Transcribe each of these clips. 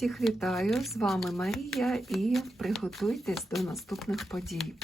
Всіх вітаю! З вами Марія і приготуйтесь до наступних подій.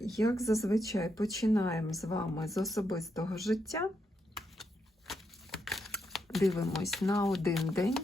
Як зазвичай, починаємо з вами з особистого життя. Дивимось на один день.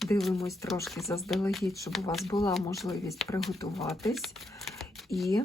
Дивимось трошки заздалегідь, щоб у вас була можливість приготуватись. І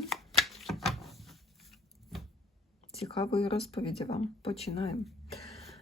цікавої розповіді вам починаємо.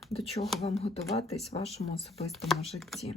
До чого вам готуватись в вашому особистому житті?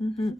Угу.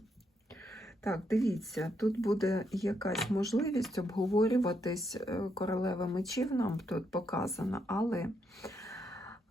Так, дивіться, тут буде якась можливість обговорюватись е, королева мечів, нам тут показана, але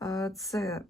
е, це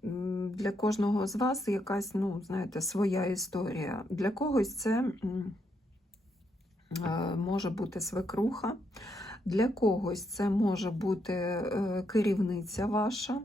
для кожного з вас якась, ну, знаєте, своя історія. Для когось це е, може бути свекруха, для когось це може бути керівниця ваша.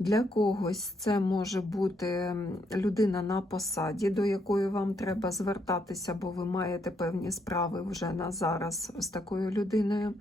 Для когось це може бути людина на посаді, до якої вам треба звертатися, бо ви маєте певні справи вже на зараз з такою людиною.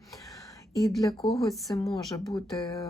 І для когось це може бути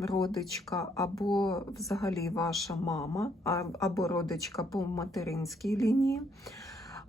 родичка, або взагалі ваша мама, або родичка по материнській лінії.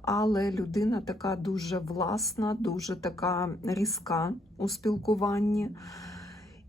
Але людина така дуже власна, дуже така різка у спілкуванні.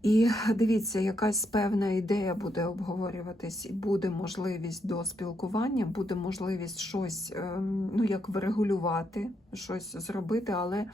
І дивіться, якась певна ідея буде обговорюватись, і буде можливість до спілкування, буде можливість щось ем, ну, як врегулювати, щось зробити, але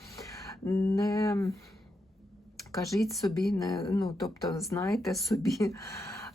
не кажіть собі, не, ну, тобто знайте собі,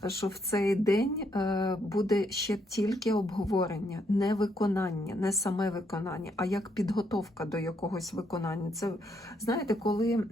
що в цей день е, буде ще тільки обговорення, не виконання, не саме виконання, а як підготовка до якогось виконання. Це знаєте, коли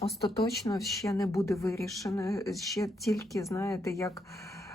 остаточно ще не буде вирішено, ще тільки, знаєте, як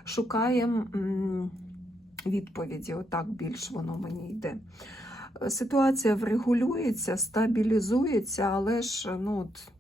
шукаємо відповіді, отак більш воно мені йде. Ситуація врегулюється, стабілізується, але ж ну, от,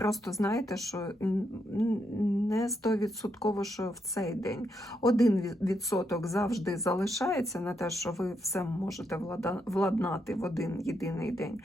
просто знаєте, що не стовідсотково, що в цей день. Один відсоток завжди залишається на те, що ви все можете владнати в один єдиний день.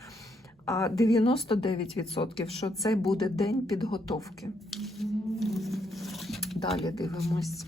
А 99% що це буде день підготовки. Далі дивимось.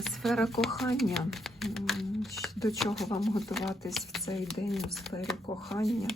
Сфера кохання. До чого вам готуватись в цей день у сфері кохання?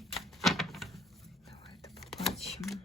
Побачимо.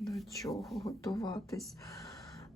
До чого готуватись?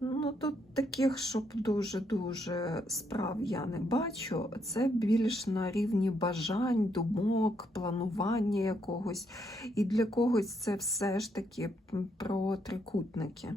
Ну, тут таких, щоб дуже-дуже справ я не бачу. Це більш на рівні бажань, думок, планування якогось. І для когось це все ж таки про трикутники.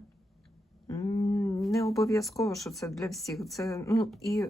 Не обов'язково, що це для всіх. Це, ну, і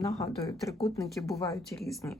нагадую, трикутники бувають різні.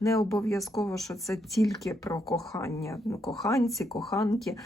Не обов'язково, що це тільки про кохання. Ну, коханці, коханки.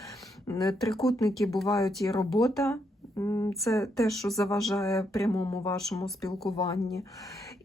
Трикутники бувають і робота, це те, що заважає прямому вашому спілкуванні.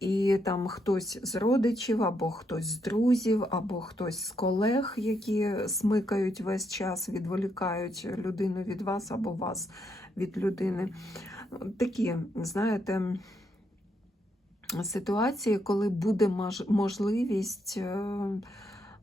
І там хтось з родичів, або хтось з друзів, або хтось з колег, які смикають весь час, відволікають людину від вас або вас від людини. Такі, знаєте, ситуації, коли буде можливість, е,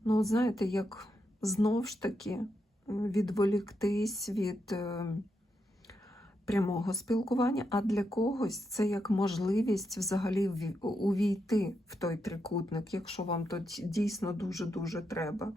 ну, знаєте, як знов ж таки відволіктись від е, прямого спілкування, а для когось це як можливість взагалі увійти в той трикутник, якщо вам то дійсно дуже-дуже треба.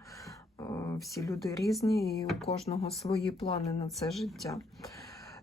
Е, Всі люди різні, і у кожного свої плани на це життя.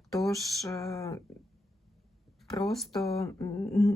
Тож е, просто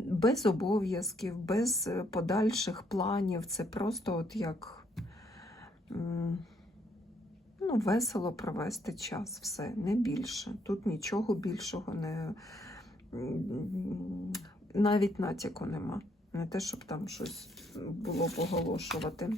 без обов'язків, без подальших планів, це просто от як весело провести час, все, не більше. Тут нічого більшого не навіть натяку нема. Не те, щоб там щось було поголошувати.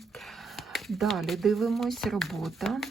Далі дивимось робота.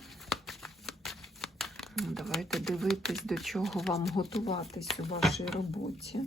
Ну, Давайте дивитись, до чого вам готуватись у вашій роботі.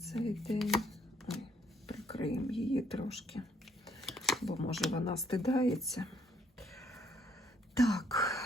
Цей день. Ой, прикриємо її трошки, бо може вона стидається.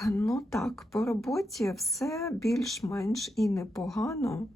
Ну так, по роботі все більш-менш і непогано.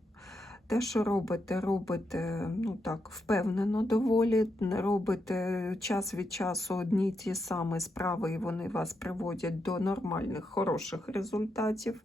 Те, що робите, робите ну так, впевнено доволі, робите час від часу одні ті самі справи, і вони вас приводять до нормальних, хороших результатів.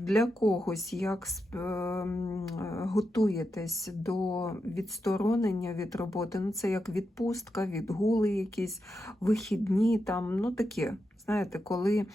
Для когось, як ем, готуєтесь до відсторонення від роботи, ну це як відпустка, відгули якісь, вихідні, там, ну таке, знаєте, коли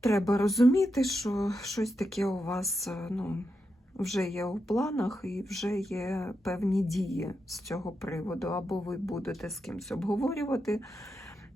треба розуміти, що щось таке у вас е, ну, вже є у планах і вже є певні дії з цього приводу. Або ви будете з кимось обговорювати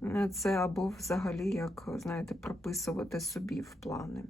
е, це, або взагалі, як знаєте, прописувати собі в плани,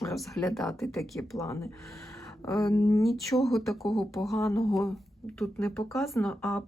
розглядати такі плани. Е, Нічого такого поганого тут не показано, а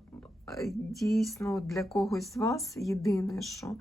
дійсно для когось з вас єдине, що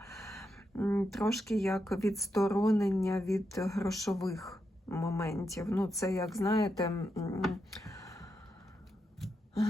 трошки як відсторонення від грошових моментів. Ну, це, як знаєте,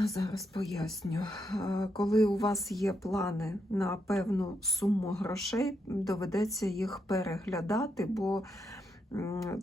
зараз поясню. Е, Коли у вас є плани на певну суму грошей, доведеться їх переглядати, бо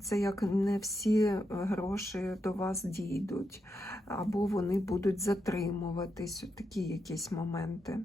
це як не всі гроші до вас дійдуть, або вони будуть затримуватись, такі якісь моменти.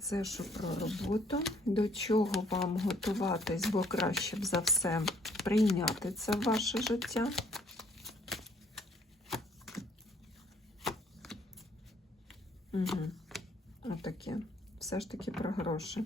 Це що про роботу. До чого вам готуватись, бо краще б за все прийняти це в ваше життя. Угу. Отаке. Все ж таки про гроші.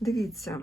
Дивіться,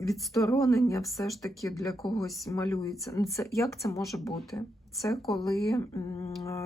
відсторонення все ж таки для когось малюється. Ну, Це, як це може бути? Це коли е,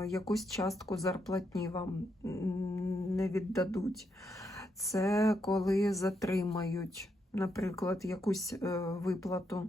якусь частку зарплатні вам не віддадуть. Це коли затримають, наприклад, якусь е, виплату.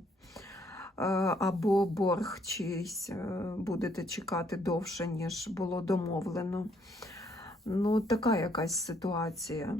Е, Або борг чийсь будете чекати довше, ніж було домовлено. Ну, така якась ситуація.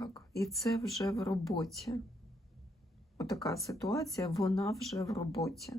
Так, і це вже в роботі. Отака ситуація, вона вже в роботі.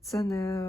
Це не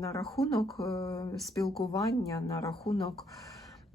на рахунок е, спілкування, на рахунок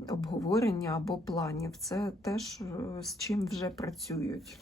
обговорення або планів. Це теж з чим вже працюють.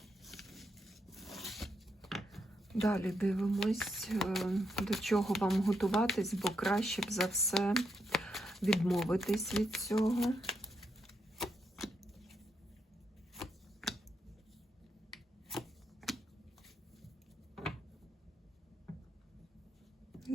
Далі дивимось, е, до чого вам готуватись, бо краще б за все відмовитись від цього.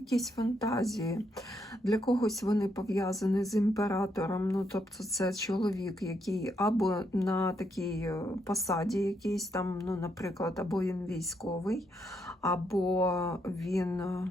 Якісь фантазії. Для когось вони пов'язані з імператором. Ну, тобто, це чоловік, який або на такій е, посаді, якийсь там, ну, наприклад, або він військовий, або він е,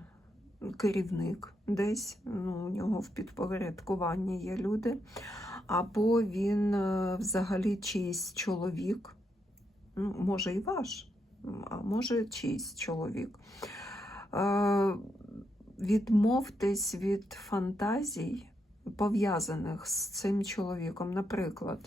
керівник десь. Ну, у нього в підпорядкуванні є люди, або він е, взагалі чийсь чоловік, ну, може і ваш, а може чийсь чоловік. Відмовтесь від фантазій, пов'язаних з цим чоловіком. Наприклад,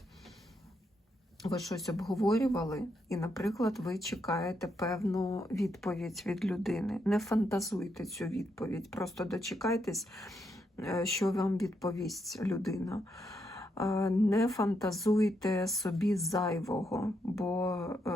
ви щось обговорювали, і, наприклад, ви чекаєте певну відповідь від людини. Не фантазуйте цю відповідь, просто дочекайтесь, е, що вам відповість людина. Не фантазуйте собі зайвого, бо е,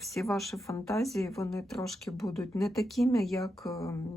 всі ваші фантазії вони трошки будуть не такими, як е,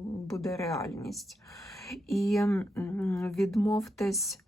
буде реальність. І відмовтесь,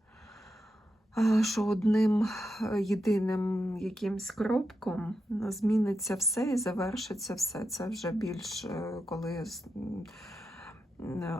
що одним е, єдиним якимсь кропком зміниться все і завершиться все. Це вже більш коли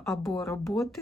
або роботи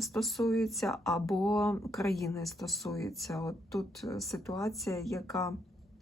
стосується, або країни стосується. От тут е, ситуація, яка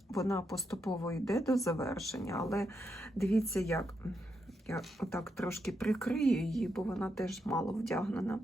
вона поступово йде до завершення, але дивіться, як я отак трошки прикрию її, бо вона теж мало вдягнена.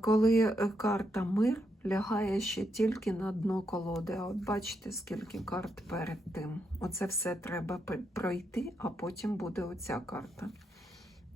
Коли карта мир лягає ще тільки на дно колоди. А от бачите, скільки карт перед тим. Оце все треба пройти, а потім буде оця карта.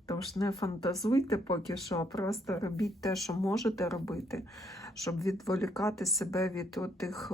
Тож не фантазуйте поки що, а просто робіть те, що можете робити, щоб відволікати себе від тих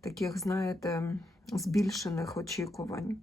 таких, знаєте, збільшених очікувань.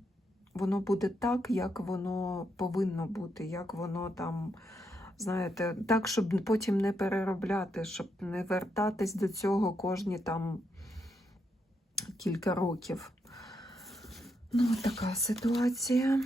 Воно буде так, як воно повинно бути, як воно там, знаєте, так, щоб потім не переробляти, щоб не вертатись до цього кожні там кілька років. Ну, така ситуація.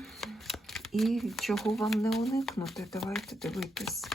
І чого вам не уникнути? Давайте дивитись.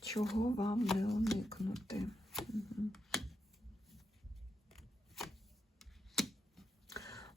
Чого вам не уникнути? Мгм.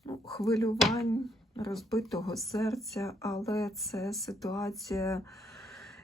Ну, хвилювань, розбитого серця, але це ситуація,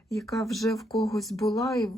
яка вже в когось була, і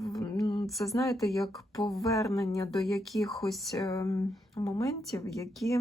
це знаєте, як повернення до якихось ем, моментів, які,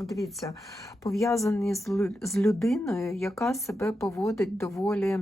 дивіться, пов'язані з людиною, яка себе поводить доволі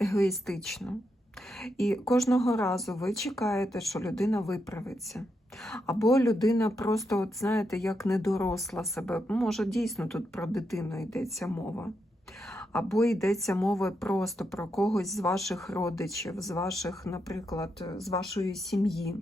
егоїстично. І кожного разу ви чекаєте, що людина виправиться. Або людина просто, от знаєте, як недоросла себе. Може, дійсно тут про дитину йдеться мова. Або йдеться мова просто про когось з ваших родичів, з ваших, наприклад, з вашої сім'ї.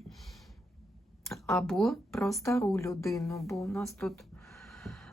Або про стару людину, бо у нас тут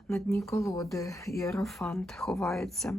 на дні колоди єрофант ховається.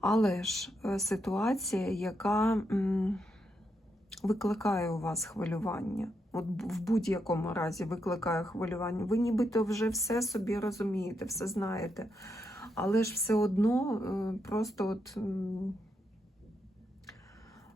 Але ж е, ситуація, яка викликає у вас хвилювання. От в будь-якому разі викликає хвилювання. Ви нібито вже все собі розумієте, все знаєте. Але ж все одно е, просто от.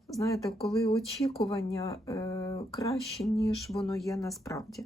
Знаєте, коли очікування е, краще, ніж воно є насправді.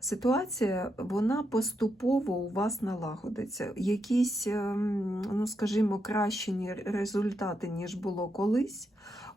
Ситуація, вона поступово у вас налагодиться. Якісь, ем, ну скажімо, кращі результати, ніж було колись,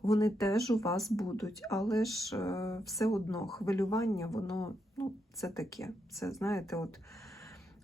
вони теж у вас будуть. Але ж е, все одно хвилювання, воно ну, це таке. Це знаєте, от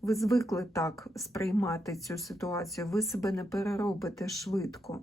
ви звикли так сприймати цю ситуацію, ви себе не переробите швидко.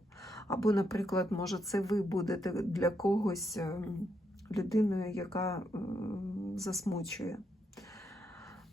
Або, наприклад, може, це ви будете для когось ем, людиною, яка ем, засмучує.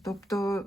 Тобто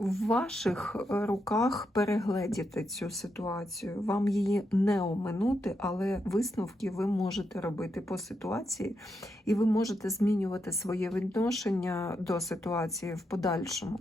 в ваших е, руках перегледіти цю ситуацію. Вам її не оминути, але висновки ви можете робити по ситуації, і ви можете змінювати своє відношення до ситуації в подальшому.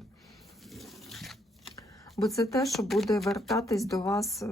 Бо це те, що буде вертатись до вас е,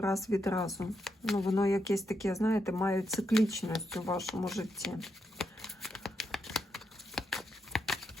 раз від разу. Ну, воно якесь таке, знаєте, має циклічність у вашому житті.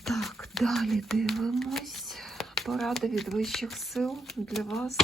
Так, далі дивимось. Порада від вищих сил для вас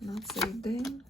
на цей день.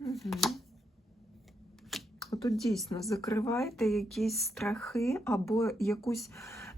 Угу. Отут дійсно закривайте якісь страхи або якусь.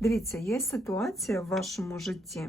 Дивіться, є ситуація в вашому житті,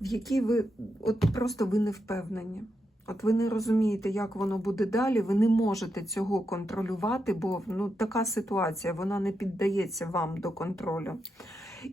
в якій ви от просто ви не впевнені. От ви не розумієте, як воно буде далі, ви не можете цього контролювати, бо ну, така ситуація вона не піддається вам до контролю.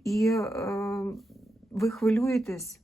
І е, ви хвилюєтесь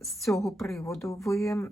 з цього приводу. Ви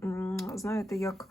знаєте, як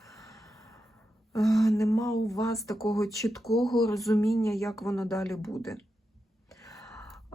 е, нема у вас такого чіткого розуміння, як воно далі буде.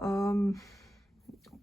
Ем,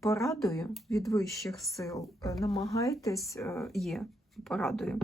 Порадою від вищих сил е, намагайтесь, е, є порадою,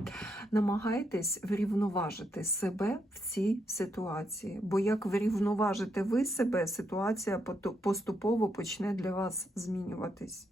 намагайтесь врівноважити себе в цій ситуації. Бо як врівноважите ви себе, ситуація поступово почне для вас змінюватись.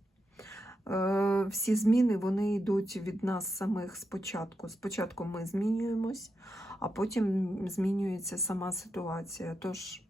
Е, Всі зміни вони йдуть від нас самих спочатку. Спочатку ми змінюємось, а потім змінюється сама ситуація. Тож,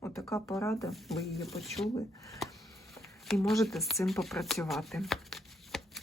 отака порада, ви її почули і можете з цим попрацювати.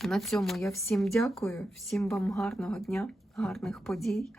На цьому я всім дякую, всім вам гарного дня, гарних подій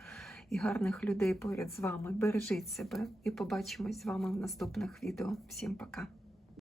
і гарних людей поряд з вами. Бережіть себе і побачимось з вами в наступних відео. Всім пока!